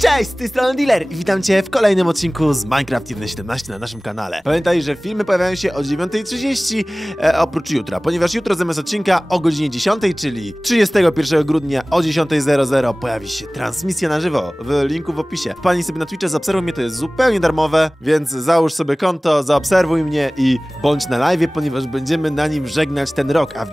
Cześć, z tej strony Dealer i witam Cię w kolejnym odcinku z Minecraft 1.17 na naszym kanale. Pamiętaj, że filmy pojawiają się o 9.30 e, oprócz jutra, ponieważ jutro zamiast odcinka o godzinie 10, czyli 31 grudnia o 10.00 pojawi się transmisja na żywo w linku w opisie. Pani sobie na Twitcha, zaobserwuj mnie, to jest zupełnie darmowe, więc załóż sobie konto, zaobserwuj mnie i bądź na live, ponieważ będziemy na nim żegnać ten rok. A w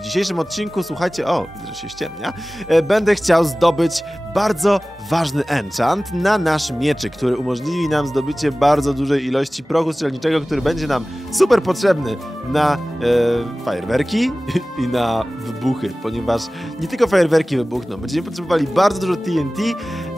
dzisiejszym odcinku, słuchajcie, o, widzę, że się ściemnia, e, będę chciał zdobyć bardzo ważny enchant na nasz mieczyk, który umożliwi nam zdobycie bardzo dużej ilości prochu strzelniczego, który będzie nam super potrzebny na e, fajerwerki i na wybuchy, ponieważ nie tylko fajerwerki wybuchną, będziemy potrzebowali bardzo dużo TNT,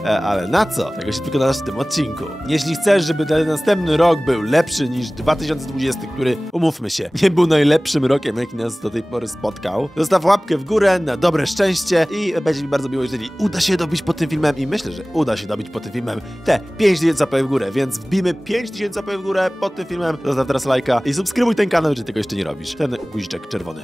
e, ale na co? Tego się przekonasz w tym odcinku. Jeśli chcesz, żeby ten następny rok był lepszy niż 2020, który, umówmy się, nie był najlepszym rokiem, jaki nas do tej pory spotkał, zostaw łapkę w górę na dobre szczęście i będzie mi bardzo miło, jeżeli uda się dobić pod tym filmem i myślę, że uda się dobić pod tym filmem te 5000 zapewne w górę, więc wbijmy 5000 zapewne w górę pod tym filmem, zostaw teraz lajka i subskrybuj ten kanał, jeżeli tego jeszcze nie robisz. Ten guziczek czerwony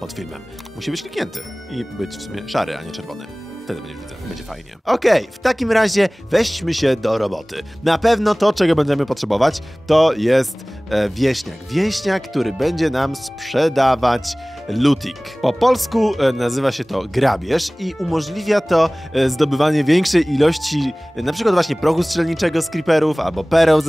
pod filmem musi być kliknięty i być w sumie szary, a nie czerwony. Wtedy będzie, będzie fajnie. Okej, w takim razie weźmy się do roboty. Na pewno to, czego będziemy potrzebować, to jest wieśniak. Wieśniak, który będzie nam sprzedawać looting. Po polsku e, nazywa się to grabież i umożliwia to e, zdobywanie większej ilości e, na przykład właśnie prochu strzelniczego z creeperów albo pereł z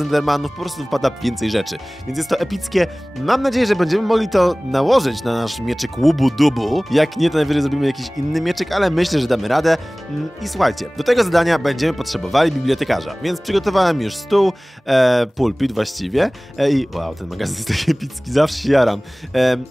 endermanów, po prostu wpada więcej rzeczy. Więc jest to epickie. Mam nadzieję, że będziemy mogli to nałożyć na nasz mieczyk łubu dubu. Jak nie, to najwyżej zrobimy jakiś inny mieczyk, ale myślę, że damy radę. Mm, I słuchajcie, do tego zadania będziemy potrzebowali bibliotekarza, więc przygotowałem już stół, e, pulpit właściwie e, i wow, ten magazyn jest taki epicki, zawsze się jaram.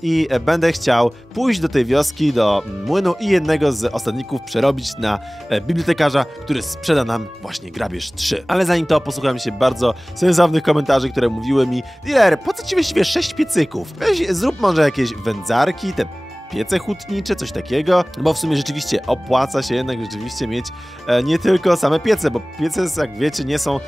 I e, będę chciał pójść do tej wioski, do młynu i jednego z osadników przerobić na e, bibliotekarza, który sprzeda nam właśnie grabież 3. Ale zanim to, posłuchałem się bardzo sensownych komentarzy, które mówiły mi Dealer, po co ci właściwie 6 piecyków? Weź, zrób może jakieś wędzarki, te piece hutnicze, coś takiego, bo w sumie rzeczywiście opłaca się jednak rzeczywiście mieć e, nie tylko same piece, bo piece, jak wiecie, nie są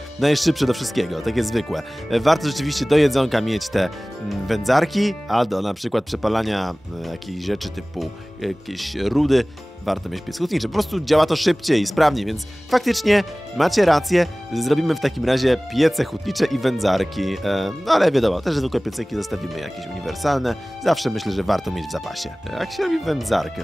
najszybsze do wszystkiego, takie zwykłe. E, warto rzeczywiście do jedzonka mieć te mm, wędzarki, a do na przykład przepalania e, jakichś rzeczy typu jakieś rudy warto mieć piec hutniczy. Po prostu działa to szybciej i sprawniej, więc faktycznie macie rację. Zrobimy w takim razie piece hutnicze i wędzarki. E, no ale wiadomo, też zwykłe pieceki zostawimy jakieś uniwersalne. Zawsze myślę, że warto mieć w zapasie. Jak się robi wędzarkę?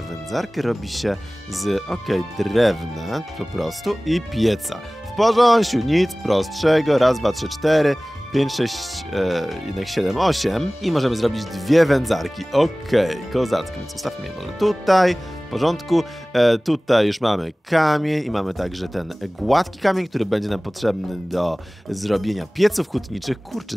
Wędzarkę robi się z, ok, drewna po prostu i pieca. W porządku, nic prostszego. Raz, dwa, trzy, cztery. 5, 6, e, jednak 7, 8 i możemy zrobić dwie wędzarki. Okej, okay, kozacko, więc ustawmy je może tutaj, porządku. E, tutaj już mamy kamień i mamy także ten gładki kamień, który będzie nam potrzebny do zrobienia pieców hutniczych. Kurczę,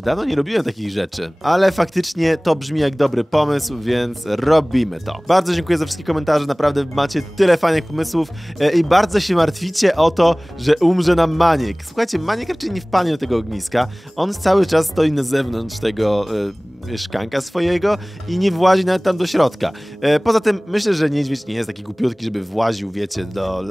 dawno nie robiłem takich rzeczy, ale faktycznie to brzmi jak dobry pomysł, więc robimy to. Bardzo dziękuję za wszystkie komentarze, naprawdę macie tyle fajnych pomysłów e, i bardzo się martwicie o to, że umrze nam Maniek. Słuchajcie, Maniek raczej nie wpadnie do tego ogniska, on cały czas stoi na zewnątrz tego e, mieszkanka swojego i nie włazi nawet tam do środka. E, poza tym myślę, że niedźwiedź nie jest taki głupiutki, żeby właził, wiecie, do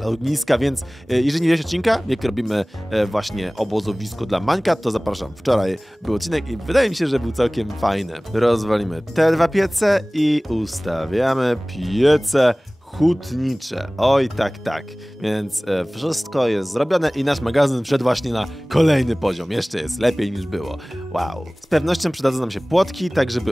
ogniska, więc e, jeżeli nie wiesz odcinka, jak robimy e, właśnie obozowisko dla Mańka, to zapraszam. Wczoraj był odcinek i wydaje mi się, że był całkiem fajny. Rozwalimy te dwa piece i ustawiamy piece hutnicze. Oj, tak, tak. Więc e, wszystko jest zrobione i nasz magazyn wszedł właśnie na kolejny poziom. Jeszcze jest lepiej niż było. Wow. Z pewnością przydadzą nam się płotki, tak żeby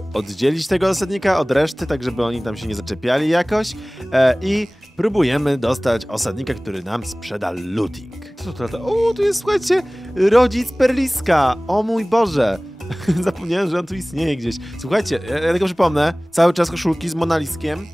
oddzielić tego osadnika od reszty, tak żeby oni tam się nie zaczepiali jakoś. E, I próbujemy dostać osadnika, który nam sprzeda looting. Co to, to? O, tu jest, słuchajcie, rodzic Perliska. O mój Boże. Zapomniałem, że on tu istnieje gdzieś. Słuchajcie, ja, ja tylko przypomnę, cały czas koszulki z Monaliskiem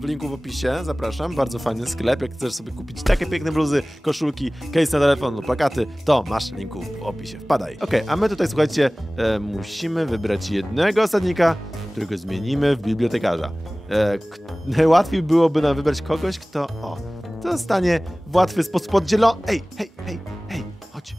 w linku w opisie, zapraszam, bardzo fajny sklep, jak chcesz sobie kupić takie piękne bluzy, koszulki, case na telefon lub plakaty, to masz linku w opisie, wpadaj. Ok, a my tutaj, słuchajcie, e, musimy wybrać jednego osadnika, którego zmienimy w bibliotekarza. E, najłatwiej byłoby nam wybrać kogoś, kto, o, to zostanie w łatwy sposób oddzielony. Ej, hej, hej, hej, chodź,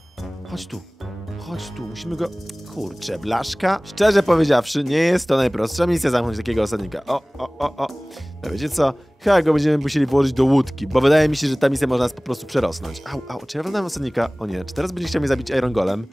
chodź tu, chodź tu, musimy go... Kurczę, blaszka. Szczerze powiedziawszy, nie jest to najprostsza misja zamknąć takiego osadnika. O, o, o, o. No wiecie co? Chyba go będziemy musieli włożyć do łódki, bo wydaje mi się, że ta misja może nas po prostu przerosnąć. Au, au, czy ja wyglądam osadnika? O nie, czy teraz będzie chciał mnie zabić Iron Golem?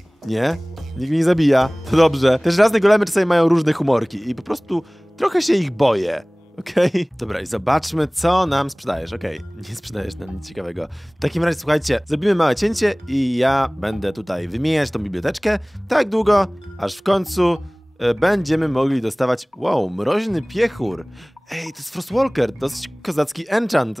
Nie? Nikt mnie nie zabija. To dobrze. Też razne golemy czasami mają różne humorki i po prostu trochę się ich boję. okej? Dobra, i zobaczmy, co nam sprzedajesz. Okej, nie sprzedajesz nam nic ciekawego. W takim razie, słuchajcie, zrobimy małe cięcie i ja będę tutaj wymieniać tą biblioteczkę tak długo, aż w końcu e, będziemy mogli dostawać... Wow, mroźny piechur. Ej, to jest Frostwalker, dosyć kozacki enchant,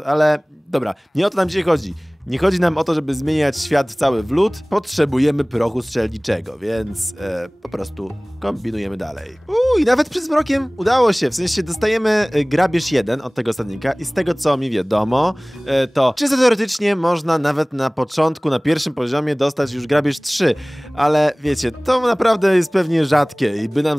ale dobra, nie o to nam dzisiaj chodzi. Nie chodzi nam o to, żeby zmieniać świat cały w lód. Potrzebujemy prochu strzelniczego, więc e, po prostu kombinujemy dalej. Uuu, i nawet przed zmrokiem udało się. W sensie dostajemy e, grabież 1 od tego sadnika i z tego co mi wiadomo, e, to czysto teoretycznie można nawet na początku, na pierwszym poziomie dostać już grabież 3. Ale wiecie, to naprawdę jest pewnie rzadkie i by nam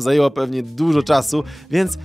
zajęło pewnie dużo czasu, więc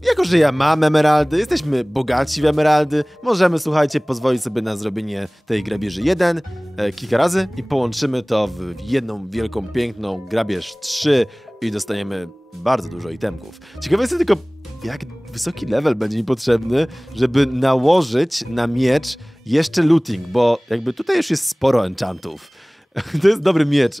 jako, że ja mam emeraldy, jesteśmy bogaci w emeraldy, możemy, słuchajcie, pozwolić sobie na zrobienie tej grabieży 1 e, kilka razy i połączymy to w jedną wielką, piękną grabież 3 i dostaniemy bardzo dużo itemków. Ciekawe jest tylko, jak wysoki level będzie mi potrzebny, żeby nałożyć na miecz jeszcze looting, bo jakby tutaj już jest sporo enchantów. To jest dobry miecz,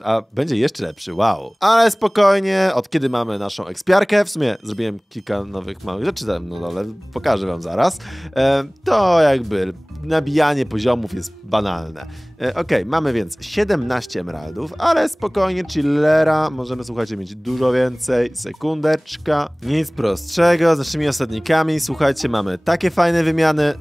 a będzie jeszcze lepszy, wow. Ale spokojnie, od kiedy mamy naszą ekspiarkę, w sumie zrobiłem kilka nowych małych rzeczy tam no ale pokażę wam zaraz, e, to jakby nabijanie poziomów jest banalne. E, ok, mamy więc 17 emeraldów, ale spokojnie, chillera, możemy, słuchajcie, mieć dużo więcej, sekundeczka, nic prostszego, z naszymi osadnikami, słuchajcie, mamy takie fajne wymiany,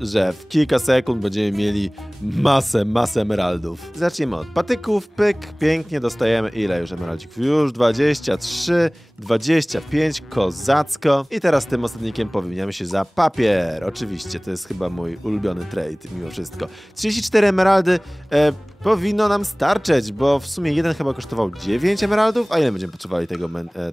że w kilka sekund będziemy mieli masę, masę emeraldów. Zaczniemy od patyków, pyk, pięknie dostajemy, ile już emeraldzików? Już 23, 25, kozacko. I teraz tym osadnikiem powymieniamy się za papier. Oczywiście, to jest chyba mój ulubiony trade, mimo wszystko. 34 emeraldy e, powinno nam starczyć, bo w sumie jeden chyba kosztował 9 emeraldów, a ile będziemy potrzebowali tego, e,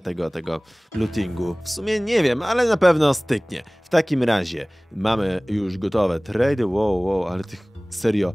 tego, tego lootingu? W sumie nie wiem, ale na pewno styknie. W takim razie mamy już gotowe trade. Wow, wow, ale tych serio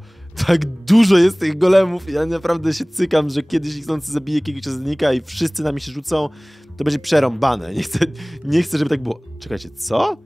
tak dużo jest tych golemów ja naprawdę się cykam, że kiedyś chcący zabije jakiegoś osadnika i wszyscy na mnie się rzucą to będzie przerąbane. Nie chcę, nie chcę, żeby tak było. Czekajcie, co?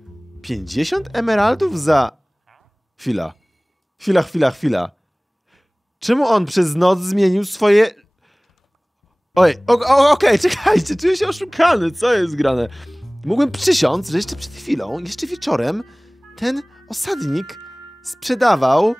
50 emeraldów za... Chwila. Chwila, chwila, chwila. Czemu on przez noc zmienił swoje... Oj, okej, okay, czekajcie, czuję się oszukany, co jest grane? Mógłbym przysiąc, że jeszcze przed chwilą, jeszcze wieczorem, ten osadnik sprzedawał...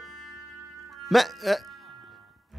Me... E,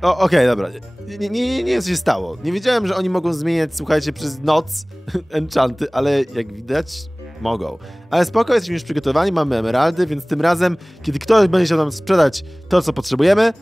o, okej, okay, dobra. Nie, nie, nie, nie co się stało. Nie wiedziałem, że oni mogą zmieniać, słuchajcie, przez noc enchanty, ale jak widać, mogą. Ale spoko, jesteśmy już przygotowani, mamy emeraldy, więc tym razem, kiedy ktoś będzie chciał nam sprzedać to, co potrzebujemy,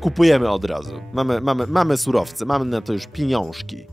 kupujemy od razu. Mamy, mamy, mamy surowce, mamy na to już pieniążki.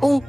O,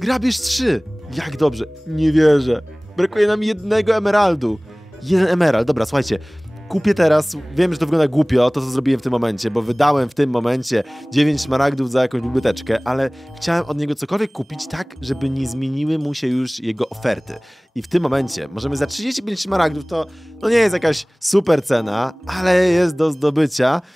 grabież 3! Jak dobrze, nie wierzę. Brakuje nam jednego emeraldu. Jeden emerald, dobra, słuchajcie, kupię teraz, wiem, że to wygląda głupio, to co zrobiłem w tym momencie, bo wydałem w tym momencie 9 szmaragdów za jakąś biblioteczkę, ale chciałem od niego cokolwiek kupić tak, żeby nie zmieniły mu się już jego oferty. I w tym momencie możemy za 35 szmaragdów, to no nie jest jakaś super cena, ale jest do zdobycia,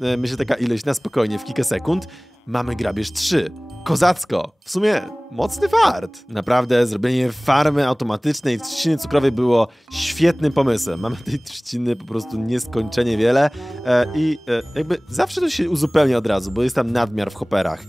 e, myślę taka ilość na spokojnie w kilka sekund, mamy grabież 3. Kozacko! W sumie mocny fart. Naprawdę zrobienie farmy automatycznej trzciny cukrowej było świetnym pomysłem. Mamy tej trzciny po prostu nieskończenie wiele e, i e, jakby zawsze to się uzupełnia od razu, bo jest tam nadmiar w hopperach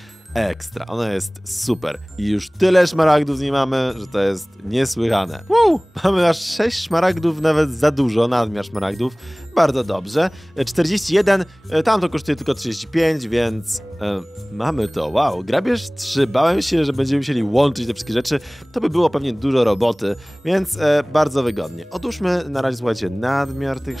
ekstra. Ona jest super. I już tyle szmaragdów z niej mamy, że to jest niesłychane. Wow! Mamy aż 6 szmaragdów, nawet za dużo, nadmiar szmaragdów. Bardzo dobrze. 41, e, tam to kosztuje tylko 35, więc e, mamy to. Wow, grabież 3. Bałem się, że będziemy musieli łączyć te wszystkie rzeczy. To by było pewnie dużo roboty, więc e, bardzo wygodnie. Otóżmy na razie, słuchajcie, nadmiar tych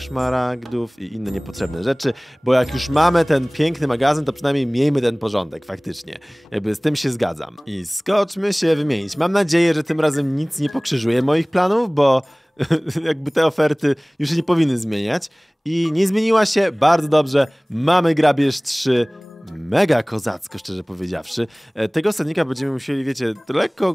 szmaragdów i inne niepotrzebne rzeczy, bo jak już mamy ten piękny magazyn, to przynajmniej miejmy ten porządek, faktycznie. Jakby z tym się zgadzam. I skoczmy się wymienić. Mam nadzieję, że tym razem nic nie pokrzyżuje moich planów, bo jakby te oferty już się nie powinny zmieniać. I nie zmieniła się, bardzo dobrze, mamy grabież 3, mega kozacko, szczerze powiedziawszy. E, tego sadnika będziemy musieli, wiecie, lekko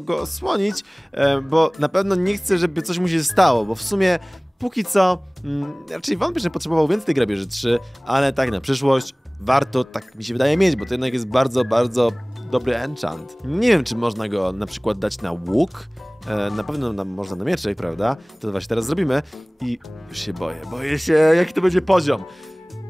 go osłonić, e, bo na pewno nie chcę, żeby coś mu się stało, bo w sumie póki co, mm, raczej wątpię, że potrzebował więcej grabieży 3, ale tak na przyszłość warto, tak mi się wydaje, mieć, bo to jednak jest bardzo, bardzo dobry enchant. Nie wiem, czy można go na przykład dać na łuk, e, na pewno nam można na mieczek, prawda? To właśnie teraz zrobimy i już się boję, boję się, jaki to będzie poziom.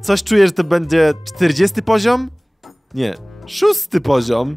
Coś czuję, że to będzie 40 poziom? Nie, szósty poziom.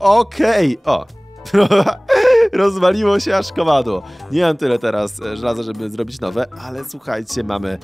Okej, okay. o. Rozwaliło się aż kowadło. Nie mam tyle teraz e, żelaza, żeby zrobić nowe, ale słuchajcie, mamy...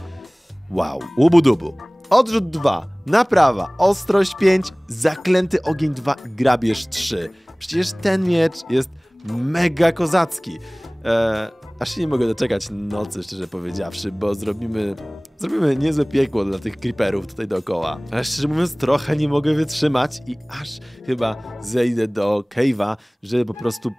Wow, łubu-dubu. Odrzut 2, naprawa, ostrość 5, zaklęty ogień 2, grabież 3. Przecież ten miecz jest mega kozacki. Eee, aż się nie mogę doczekać nocy, szczerze powiedziawszy, bo zrobimy, zrobimy niezłe piekło dla tych creeperów tutaj dookoła. Ale szczerze mówiąc, trochę nie mogę wytrzymać i aż chyba zejdę do cave'a, żeby po prostu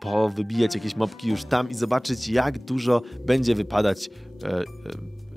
powybijać jakieś mopki już tam i zobaczyć, jak dużo będzie wypadać... E, e,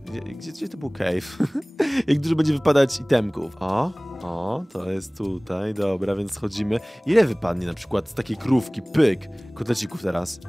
gdzie, gdzie to był cave? jak dużo będzie wypadać itemków. O, o, to jest tutaj, dobra, więc schodzimy. Ile wypadnie na przykład z takiej krówki, pyk, kotlecików teraz?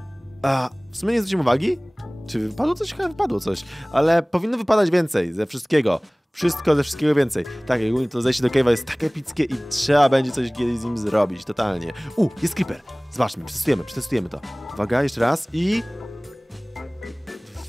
A, w sumie nie zwróciłem uwagi? Czy wypadło coś? Chyba wypadło coś, ale powinno wypadać więcej ze wszystkiego. Wszystko ze wszystkiego więcej. Tak, ogólnie to zejście do cave'a jest tak epickie i trzeba będzie coś kiedyś z nim zrobić, totalnie. U, jest creeper. Zobaczmy, przetestujemy, przetestujemy to. Uwaga, jeszcze raz i...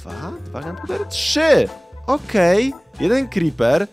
Dwa, dwa gunpowdery, trzy! Okej, okay. jeden creeper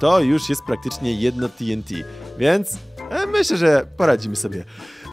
to już jest praktycznie jedno TNT, więc e, myślę, że poradzimy sobie.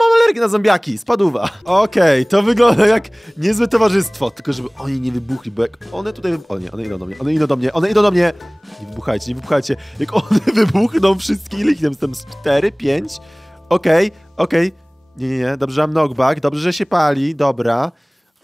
Mam alergię na zombiaki, spadła. Okej, okay, to wygląda jak niezłe towarzystwo, tylko żeby oni nie wybuchli, bo jak one tutaj... O nie, one idą do mnie, one idą do mnie, one idą do mnie! Nie wybuchajcie, nie wybuchajcie. Jak one wybuchną wszystkie, ile ich tam jestem? Cztery, pięć? Okej, okay, okej. Okay. Nie, nie, nie, dobrze, mam knockback, dobrze, że się pali, dobra.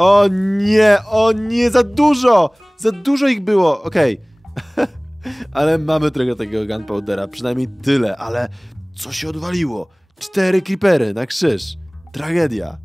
O nie, o nie, za dużo! Za dużo ich było, okej. Okay. ale mamy trochę tego gunpowdera, przynajmniej tyle, ale co się odwaliło? Cztery creepery na krzyż. Tragedia.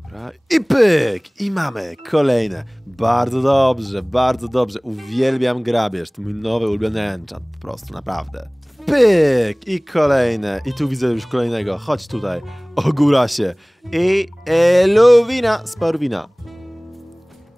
I pyk! I mamy kolejne. Bardzo dobrze, bardzo dobrze. Uwielbiam grabież. To mój nowy ulubiony enchant. Po prostu, naprawdę. Pyk! I kolejne. I tu widzę już kolejnego. Chodź tutaj. Ogóra się. I eluwina z parwina.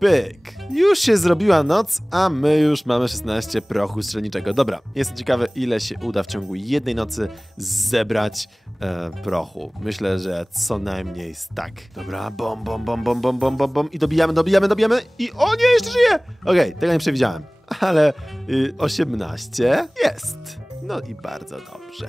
Pyk. Już się zrobiła noc, a my już mamy 16 prochu strzelniczego. Dobra, jestem ciekawy, ile się uda w ciągu jednej nocy zebrać e, prochu. Myślę, że co najmniej tak. Dobra, bom, bom, bom, bom, bom, bom, bom, bom. I dobijamy, dobijamy, dobijamy. I o nie, jeszcze żyje! Okej, okay, tego nie przewidziałem. Ale y, 18 jest. No i bardzo dobrze.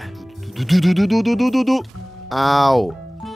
Du, du, du. Au.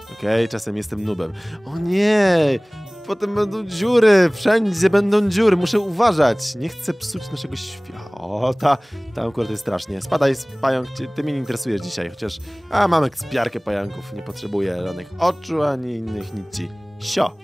Okej, okay, czasem jestem nubem. O nie! Potem będą dziury, wszędzie będą dziury, muszę uważać. Nie chcę psuć naszego świata. O, ta, ta akurat jest strasznie. Spadaj, pająk, ty, ty mnie nie interesujesz dzisiaj, chociaż... A, mamy spiarkę pająków, nie potrzebuję żadnych oczu, ani innych nic ci. Sio.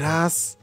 Raz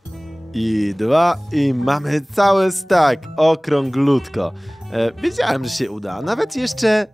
i dwa i mamy cały stack. Okrąglutko. E, wiedziałem, że się uda. Nawet jeszcze...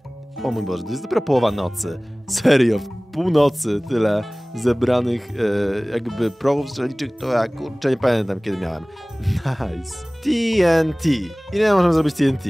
O mój Boże, to jest dopiero połowa nocy. Serio, północy tyle zebranych e, jakby prochów strzelniczych, to ja kurczę nie pamiętam kiedy miałem. Nice. TNT. Ile możemy zrobić TNT?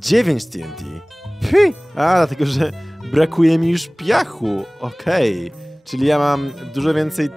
9 TNT. Phi. A, dlatego, że brakuje mi już piachu. Okej. Okay. Czyli ja mam dużo więcej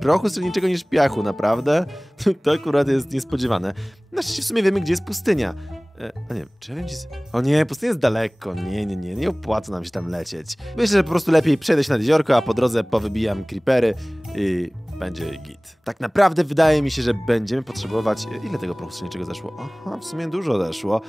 prochu strzelniczego niż piachu, naprawdę? To akurat jest niespodziewane. Na szczęście w sumie wiemy, gdzie jest pustynia. E, a nie, czy ja wiem, gdzie jest... O nie, pustynia jest daleko. Nie, nie, nie, nie opłaca nam się tam lecieć. Myślę, że po prostu lepiej przejdę się nad jeziorko, a po drodze powybijam creepery i będzie git. Tak naprawdę wydaje mi się, że będziemy potrzebować... Ile tego prochu strzelniczego zeszło? Aha, w sumie dużo zeszło.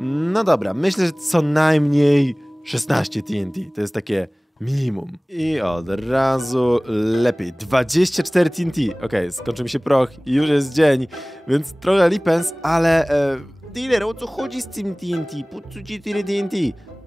No dobra, myślę, że co najmniej 16 TNT. To jest takie minimum. I od razu lepiej. 24 TNT. Okay, skończy mi się proch i już jest dzień, więc trochę lipens, ale... E, dealer, o co chodzi z tym TNT? Po co ci tyle TNT?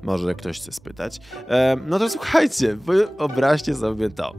Może ktoś chce spytać. E, no to słuchajcie, wyobraźcie sobie to.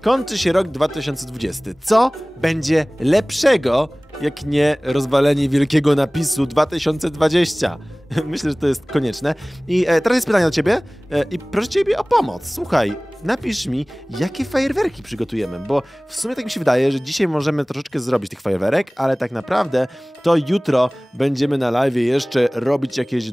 Kończy się rok 2020. Co będzie lepszego, jak nie rozwalenie wielkiego napisu 2020? Myślę, że to jest konieczne. I e, teraz jest pytanie do ciebie e, i proszę ciebie o pomoc. Słuchaj, napisz mi, jakie fajerwerki przygotujemy, bo w sumie tak mi się wydaje, że dzisiaj możemy troszeczkę zrobić tych fajerwerek, ale tak naprawdę to jutro będziemy na live jeszcze robić jakieś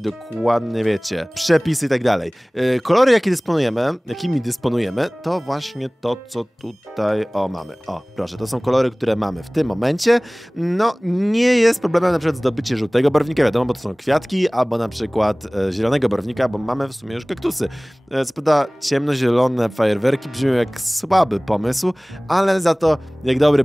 dokładne, wiecie, przepisy i tak dalej. E, kolory, jakie dysponujemy, jakimi dysponujemy, to właśnie to, co tutaj, o, mamy. O, proszę, to są kolory, które mamy w tym momencie. No, nie jest problemem na przykład zdobycie żółtego barwnika, wiadomo, bo to są kwiatki, albo na przykład e, zielonego barwnika, bo mamy w sumie już kaktusy. E, co prawda ciemnozielone fajerwerki brzmią jak słaby pomysł, ale za to jak dobry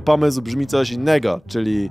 pomysł brzmi coś innego, czyli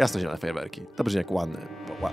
Jasno-zielone fajerwerki. To brzmi jak ładne,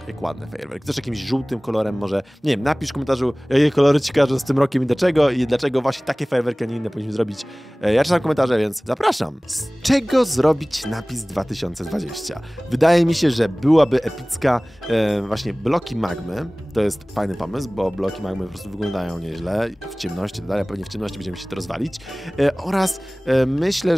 jak ładne fajerwerki. Też jakimś żółtym kolorem może, nie wiem, napisz w komentarzu, jakie kolory ci kojarzą z tym rokiem i dlaczego i dlaczego właśnie takie fajerwerki, a nie inne powinniśmy zrobić. E, ja czytam komentarze, więc zapraszam. Z czego zrobić napis 2020? Wydaje mi się, że byłaby epicka e, właśnie bloki magmy. To jest fajny pomysł, bo bloki magmy po prostu wyglądają nieźle w ciemności, dalej, pewnie w ciemności będziemy się to rozwalić. E, oraz e, myślę,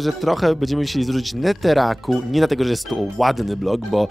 że trochę będziemy musieli zużyć neteraku, nie dlatego, że jest to ładny blok, bo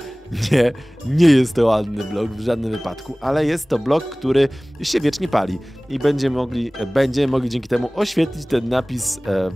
nie, nie jest to ładny blok w żadnym wypadku, ale jest to blok, który się wiecznie pali i będziemy mogli, będziemy mogli dzięki temu oświetlić ten napis e,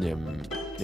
nie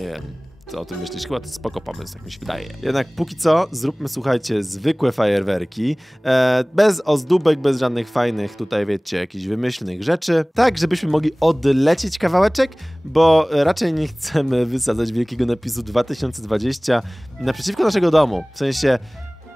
wiem, co o tym myślisz? Chyba to spoko pomysł, tak mi się wydaje. Jednak póki co zróbmy, słuchajcie, zwykłe fajerwerki, e, bez ozdóbek, bez żadnych fajnych tutaj, wiecie, jakichś wymyślnych rzeczy, tak, żebyśmy mogli odlecieć kawałeczek, bo raczej nie chcemy wysadzać wielkiego napisu 2020 naprzeciwko naszego domu. W sensie,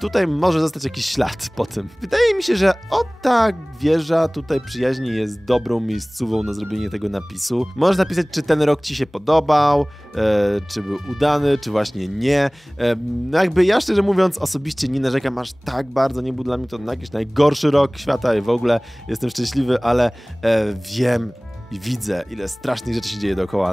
tutaj może zostać jakiś ślad po tym. Wydaje mi się, że o ta wieża tutaj przyjaźni jest dobrą miejscową na zrobienie tego napisu. Możesz napisać, czy ten rok ci się podobał, e, czy był udany, czy właśnie nie. E, no jakby ja szczerze mówiąc osobiście nie narzekam aż tak bardzo, nie był dla mnie to jakiś najgorszy rok świata i w ogóle jestem szczęśliwy, ale e, wiem, i widzę, ile strasznych rzeczy się dzieje dookoła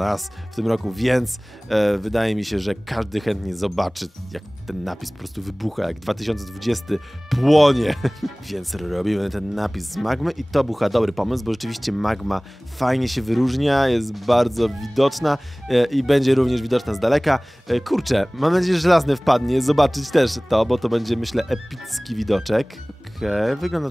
nas w tym roku, więc e, wydaje mi się, że każdy chętnie zobaczy, jak ten napis po prostu wybucha, jak 2020 płonie. więc robimy ten napis z magmy i to był dobry pomysł, bo rzeczywiście magma fajnie się wyróżnia, jest bardzo widoczna e, i będzie również widoczna z daleka. E, kurczę, mam nadzieję, że żelazny wpadnie, zobaczyć też to, bo to będzie, myślę, epicki widoczek. Okej, wygląda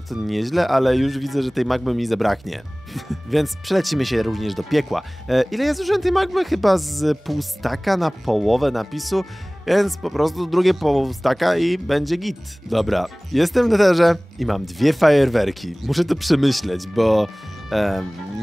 to nieźle, ale już widzę, że tej magmy mi zabraknie. Więc przelecimy się również do piekła. E, ile ja zużyłem tej magmy? Chyba z pół staka na połowę napisu, więc po prostu drugie pół staka i będzie git. Dobra, jestem w netherze i mam dwie fajerwerki. Muszę to przemyśleć, bo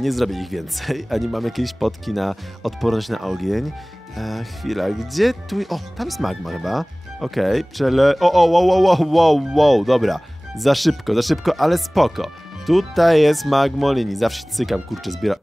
nie zrobię ich więcej, ani mam jakieś potki na odporność na ogień. E, chwila, gdzie tu... O, tam jest magma chyba. Okej, okay, przele... O, o, wow, wow, wow, wow, wow, dobra. Za szybko, za szybko, ale spoko. Tutaj jest magmolini. Zawsze cykam, kurczę, zbiera...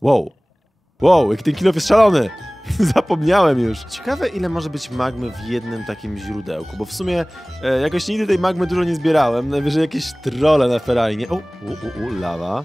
Wow. Wow, jak ten kilof jest szalony. Zapomniałem już. Ciekawe, ile może być magmy w jednym takim źródełku, bo w sumie e, jakoś nigdy tej magmy dużo nie zbierałem. Najwyżej jakieś trolle na ferajnie. O, u, u, u, lawa.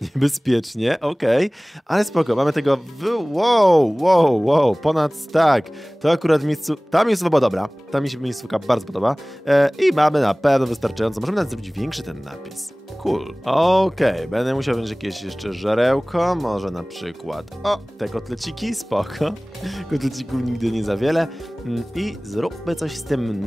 Niebezpiecznie, okej, okay. ale spoko, mamy tego w... Wow, wow, wow, ponad tak. To akurat miejscu... Ta miejscowa dobra, ta mi się miejscówka bardzo podoba e, i mamy na pewno wystarczająco. Możemy nawet zrobić większy ten napis. Cool. Okej, okay. będę musiał wziąć jakieś jeszcze żarełko, może na przykład... O, te kotleciki, spoko. Kotlecików nigdy nie za wiele. Mm, I zróbmy coś z tym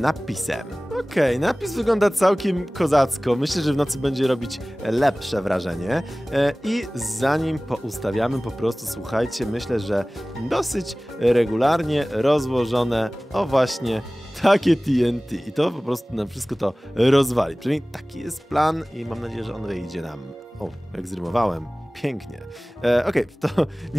napisem. Okej, okay. napis wygląda całkiem kozacko. Myślę, że w nocy będzie robić lepsze wrażenie. E, i zanim poustawiamy po prostu, słuchajcie, myślę, że dosyć regularnie rozłożone, o właśnie, takie TNT i to po prostu nam wszystko to rozwali. Przynajmniej taki jest plan i mam nadzieję, że on wyjdzie nam. O, jak zrymowałem. Pięknie. E, Okej, okay, to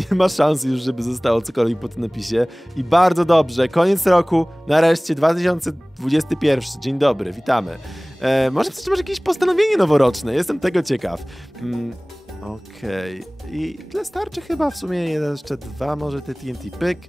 nie ma szans już, żeby zostało cokolwiek po tym napisie. I bardzo dobrze, koniec roku, nareszcie 2021. Dzień dobry, witamy. E, może przecież masz jakieś postanowienie noworoczne, jestem tego ciekaw. Mm, Okej. Okay. I tyle starczy chyba w sumie jeszcze dwa, może te TNT pyk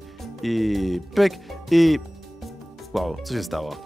i pyk i... Wow, co się stało?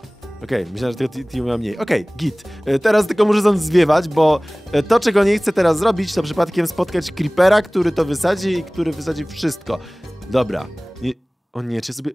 Okej, okay, myślałem, że tego TNT miał mniej. Okej, okay, git. E, teraz tylko muszę stąd zwiewać, bo e, to, czego nie chcę teraz zrobić, to przypadkiem spotkać Creepera, który to wysadzi i który wysadzi wszystko. Dobra. Nie... O nie, czy sobie...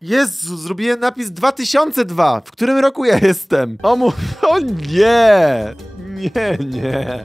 Jezu, zrobiłem napis 2002. W którym roku ja jestem? O mu... O nie! Nie, nie.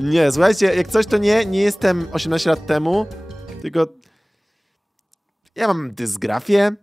Nie, słuchajcie, jak coś to nie, nie jestem 18 lat temu, tylko ja mam dysgrafię,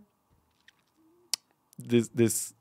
dys, dys,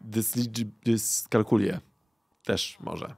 dys, dyskalkulię też może.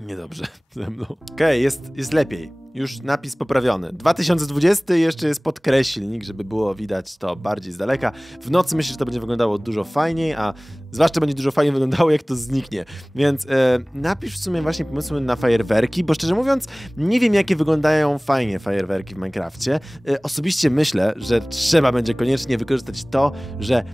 Niedobrze ze mną. Okej, okay, jest, jest lepiej. Już napis poprawiony. 2020 jeszcze jest podkreślnik, żeby było widać to bardziej z daleka. W nocy myślę, że to będzie wyglądało dużo fajniej, a zwłaszcza będzie dużo fajniej wyglądało, jak to zniknie. Więc e, napisz w sumie właśnie pomysły na fajerwerki, bo szczerze mówiąc, nie wiem, jakie wyglądają fajnie fajerwerki w Minecrafcie. E, osobiście myślę, że trzeba będzie koniecznie wykorzystać to, że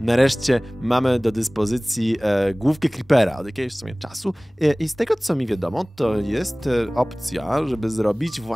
nareszcie mamy do dyspozycji e, główkę Creepera od jakiegoś w sumie czasu. E, I z tego, co mi wiadomo, to jest e, opcja, żeby zrobić właśnie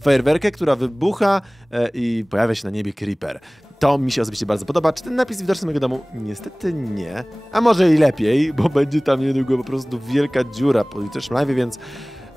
fajerwerkę, która wybucha e, i pojawia się na niebie Creeper. To mi się osobiście bardzo podoba. Czy ten napis widoczny z mojego domu? Niestety nie. A może i lepiej, bo będzie tam niedługo po prostu wielka dziura po jutrzejszym live, więc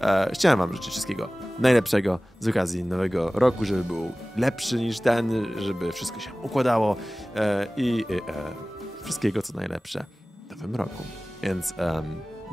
e, chciałem wam życzyć wszystkiego najlepszego z okazji nowego roku, żeby był lepszy niż ten, żeby wszystko się układało e, i e, wszystkiego co najlepsze w nowym roku. Więc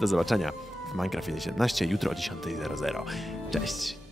do zobaczenia w Minecraft 17 jutro o 10.00. Cześć!